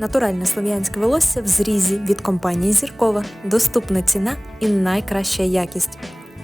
Натуральне слов'янське волосся в зрізі від компанії Зіркова. Доступна ціна і найкраща якість.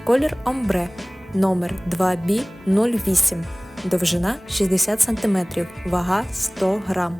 Колір омбре номер 2B08. Довжина 60 см, вага 100 г.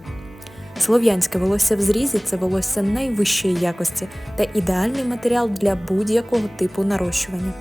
Слов'янське волосся в зрізі це волосся найвищої якості та ідеальний матеріал для будь-якого типу нарощування.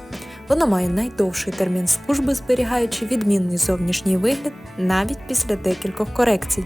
Воно має найдовший термін служби, зберігаючи відмінний зовнішній вигляд навіть після декількох корекцій.